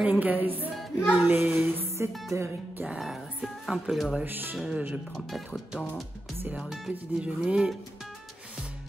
morning guys, il est 7h15, c'est un peu le rush, je prends pas trop de temps, c'est l'heure du petit déjeuner.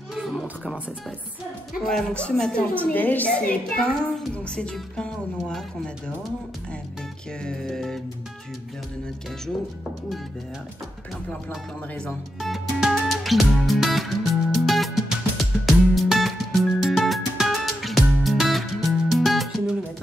Je vous montre comment ça se passe. Voilà, donc ce matin au petit déj, c'est pain, donc c'est du pain aux noix qu'on adore, avec euh, du beurre de noix de cajou ou du beurre, plein plein plein plein de raisins.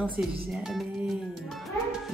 C'est jamais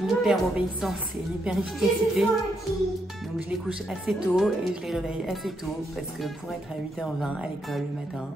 l'hyper obéissance et l'hyper efficacité. Donc je les couche assez tôt et je les réveille assez tôt parce que pour être à 8h20 à l'école le matin,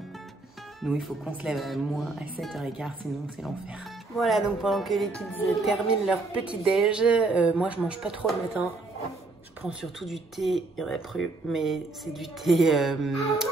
nous il faut qu'on se lève à moins à 7h15 sinon c'est l'enfer. Voilà donc pendant que les kids terminent leur petit déj, euh, moi je mange pas trop le matin. Je prends surtout du thé, il y en a plus, mais c'est du thé euh,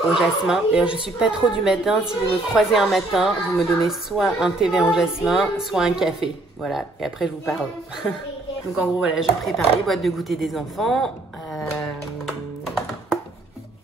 au jasmin. D'ailleurs, je suis pas trop du matin. Si vous me croisez un matin, vous me donnez soit un thé vert au jasmin, soit un café. Voilà, et après je vous parle. Donc en gros, voilà, je prépare les boîtes de goûter des enfants. Euh,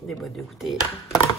des boîtes de goûter.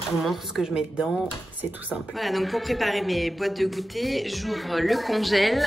Je vous montre ce que je mets dedans. C'est tout simple. Voilà, donc pour préparer mes boîtes de goûter, j'ouvre le congèle.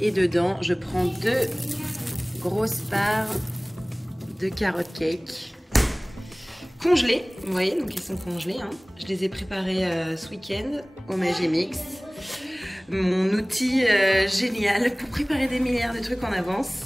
Et dedans, je prends deux grosses parts de carottes cake congelées. Vous voyez, donc ils sont congelés. Hein. Je les ai préparés euh, ce week-end au Magimix mon outil euh, génial pour préparer des milliards de trucs en avance.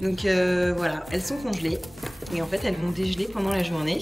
Donc euh, voilà, elles sont congelées et en fait elles vont dégeler pendant la journée.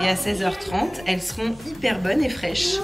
Et à 16h30, elles seront hyper bonnes et fraîches.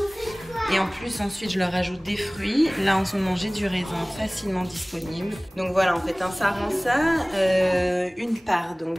Et en plus, ensuite, je leur ajoute des fruits. Là, en ce moment, j'ai du raisin facilement disponible. Donc voilà, en fait, un ça rend ça. Euh, une part, donc,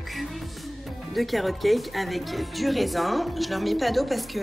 de carotte cake avec du raisin. Je leur mets pas d'eau parce que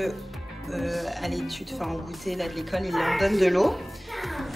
euh, à l'étude, enfin au goûter là, de l'école, ils leur donnent de l'eau.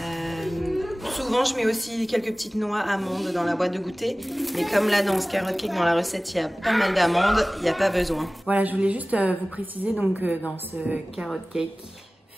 Euh, souvent, je mets aussi quelques petites noix amandes dans la boîte de goûter. Mais comme là, dans ce carrot cake, dans la recette, il y a pas mal d'amandes, il n'y a pas besoin. Voilà, je voulais juste vous préciser, donc dans ce carrot cake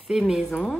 fait maison,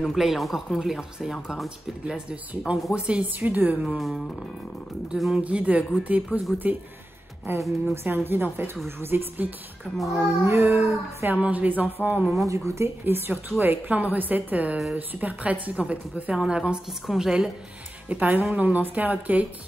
donc là, il est encore congelé, hein, pour ça, il y a encore un petit peu de glace dessus. En gros, c'est issu de mon, de mon guide goûter, pause goûter. Euh, donc c'est un guide en fait où je vous explique comment mieux faire manger les enfants au moment du goûter et surtout avec plein de recettes euh, super pratiques en fait qu'on peut faire en avance qui se congèlent. Et par exemple donc dans ce carrot cake,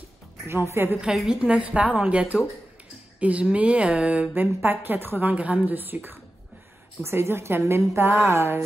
j'en fais à peu près 8-9 parts dans le gâteau et je mets euh, même pas 80 grammes de sucre. Donc ça veut dire qu'il n'y a même pas,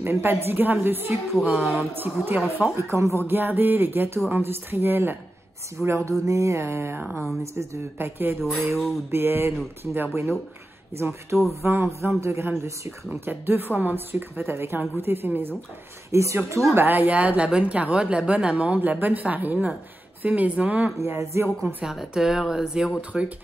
même pas 10 grammes de sucre pour un petit goûter enfant. Et quand vous regardez les gâteaux industriels si vous leur donnez euh, un espèce de paquet d'Oreo ou de BN ou de Kinder Bueno, ils ont plutôt 20-22 grammes de sucre. Donc il y a deux fois moins de sucre en fait avec un goûter fait maison. Et surtout, bah, il y a de la bonne carotte, de la bonne amande, de la bonne farine fait maison. Il y a zéro conservateur, euh, zéro truc.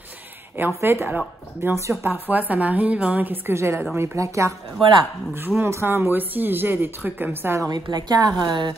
Et en fait, alors bien sûr parfois ça m'arrive, hein, qu'est-ce que j'ai là dans mes placards? Voilà, donc, je vous montre un, moi aussi j'ai des trucs comme ça dans mes placards. Euh,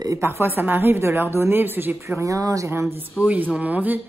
et parfois, ça m'arrive de leur donner parce que j'ai plus rien, j'ai rien de dispo, ils ont envie.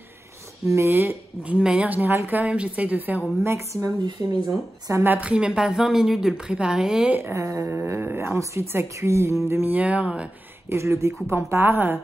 Mais d'une manière générale, quand même, j'essaye de faire au maximum du fait maison. Ça m'a pris même pas 20 minutes de le préparer. Euh, ensuite, ça cuit une demi-heure euh, et je le découpe en parts.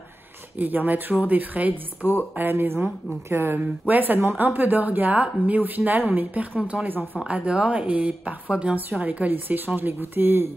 Et il y en a toujours des frais dispo à la maison. Donc euh, ouais, ça demande un peu d'orga, mais au final, on est hyper content. Les enfants adorent. Et parfois, bien sûr, à l'école, ils s'échangent les goûters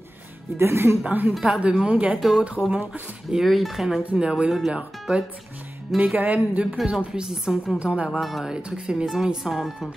ils donnent une, part de mon gâteau trop bon et eux ils prennent un Kinder Bueno de leurs potes. Mais quand même de plus en plus ils sont contents d'avoir euh, les trucs faits maison, ils s'en rendent compte.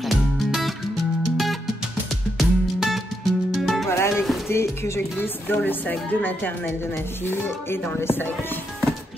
Voilà les goûters que je glisse dans le sac de maternelle de ma fille et dans le sac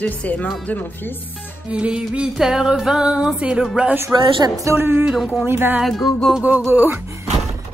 de CM1 de mon fils. Il est 8h20, c'est le rush rush absolu, donc on y va, go go go go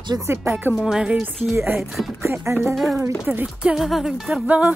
je ne sais pas comment on a réussi à être prêt à l'heure, 8h15, 8h20.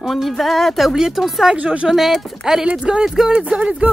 On y va, t'as oublié ton sac, Jojonette. Allez, let's go, let's go, let's go, let's go.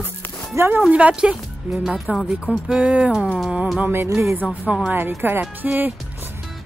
Viens, viens, on y va à pied. Le matin, dès qu'on peut, on emmène les enfants à l'école à pied.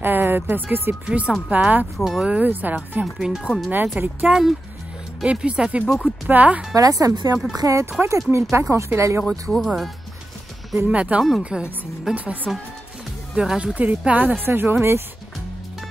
Euh, parce que c'est plus sympa pour eux, ça leur fait un peu une promenade, ça les calme. Et puis ça fait beaucoup de pas. Voilà, ça me fait à peu près 3-4 000 pas quand je fais l'aller-retour euh, dès le matin, donc euh, c'est une bonne façon de rajouter des pas à sa journée.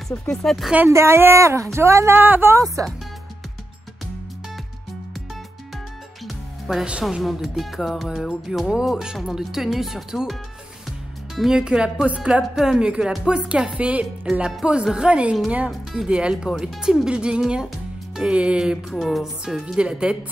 Sauf que ça traîne derrière. Johanna, avance Voilà, changement de décor euh, au bureau, changement de tenue surtout. Mieux que la pause clope, mieux que la pause café, la pause running, idéal pour le team building et pour se vider la tête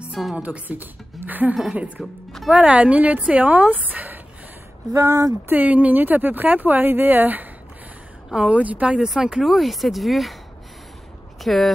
sans toxique. Let's go. Voilà, milieu de séance. 21 minutes à peu près pour arriver euh, en haut du parc de Saint-Cloud et cette vue que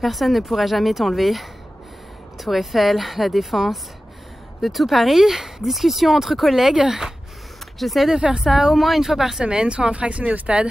personne ne pourra jamais t'enlever. Tour Eiffel, la Défense, de tout Paris. Discussion entre collègues. J'essaie de faire ça au moins une fois par semaine, soit un fractionné au stade,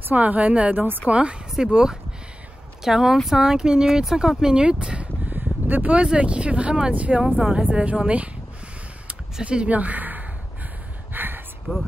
soit un run euh, dans ce coin. C'est beau. 45 minutes, 50 minutes de pause qui fait vraiment la différence dans le reste de la journée. Ça fait du bien. C'est beau.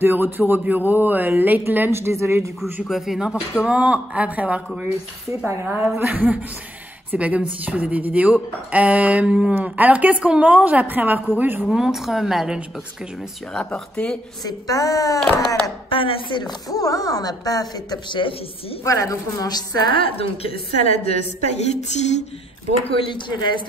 De retour au bureau, euh, late lunch, désolé du coup je suis coiffée n'importe comment. Après avoir couru, c'est pas grave. C'est pas comme si je faisais des vidéos. Euh, alors qu'est-ce qu'on mange après avoir couru? Je vous montre ma lunchbox que je me suis rapportée. C'est pas la panacée de fou, hein On n'a pas fait Top Chef ici. Voilà, donc on mange ça. Donc salade spaghetti, brocoli qui reste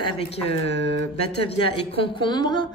avec euh, batavia et concombre.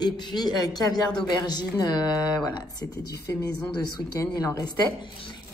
Et puis euh, caviar d'aubergine. voilà, c'était du fait maison de ce week-end, il en restait.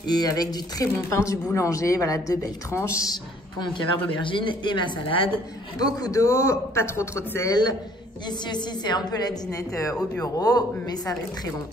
Et avec du très bon pain du boulanger. Voilà, deux belles tranches pour mon caviar d'aubergine et ma salade. Beaucoup d'eau, pas trop trop de sel. Ici aussi, c'est un peu la dinette euh, au bureau, mais ça reste très bon.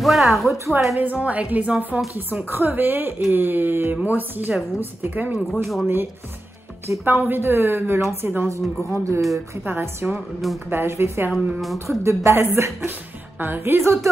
Voilà, retour à la maison avec les enfants qui sont crevés et moi aussi, j'avoue, c'était quand même une grosse journée. J'ai pas envie de me lancer dans une grande préparation, donc bah, je vais faire mon truc de base un risotto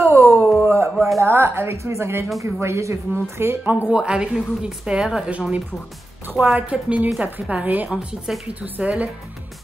Voilà, avec tous les ingrédients que vous voyez, je vais vous montrer. En gros, avec le Cook Expert, j'en ai pour 3-4 minutes à préparer. Ensuite, ça cuit tout seul.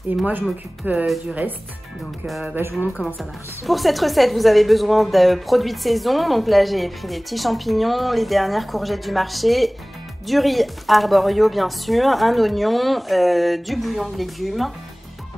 Et moi, je m'occupe euh, du reste. Donc, euh, bah, je vous montre comment ça marche. Pour cette recette, vous avez besoin de produits de saison. Donc là, j'ai pris des petits champignons, les dernières courgettes du marché, du riz arborio, bien sûr, un oignon, euh, du bouillon de légumes,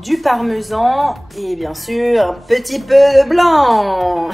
du parmesan et bien sûr un petit peu de blanc.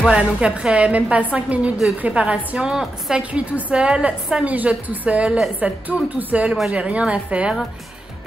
Voilà, donc après même pas 5 minutes de préparation, ça cuit tout seul, ça mijote tout seul, ça tourne tout seul, moi j'ai rien à faire.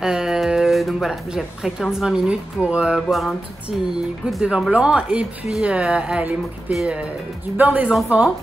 Euh, donc voilà, j'ai à peu près 15-20 minutes pour euh, boire un tout petit goutte de vin blanc et puis euh, aller m'occuper du bain des enfants.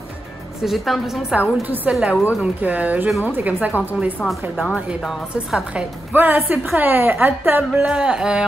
Parce que j'ai pas l'impression que ça roule tout seul là-haut, donc je monte et comme ça quand on descend après le bain, et eh ben ce sera prêt. Voilà, c'est prêt à table.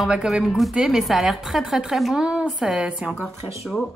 on va quand même goûter, mais ça a l'air très très très bon. C'est encore très chaud.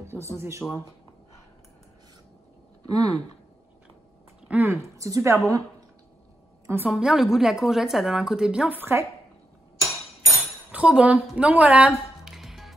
Attention, c'est chaud. Hein. Mmh. Mmh, c'est super bon. On sent bien le goût de la courgette, ça donne un côté bien frais. Trop bon. Donc voilà.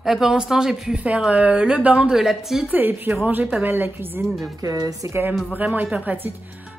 Euh, pendant ce temps, j'ai pu faire euh, le bain de la petite et puis ranger pas mal la cuisine. Donc euh, c'est quand même vraiment hyper pratique.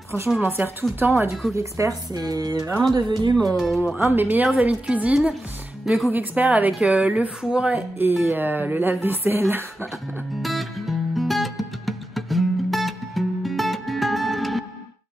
Franchement, je m'en sers tout le temps du Cook Expert. C'est vraiment devenu mon, un de mes meilleurs amis de cuisine. Le Cook Expert avec le four et le lave-vaisselle.